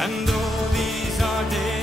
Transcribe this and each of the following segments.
And all these are days.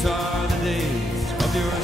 These are the days of your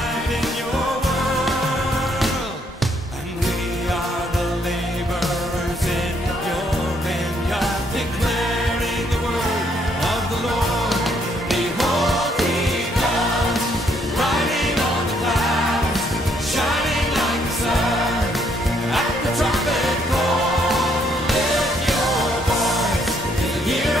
here.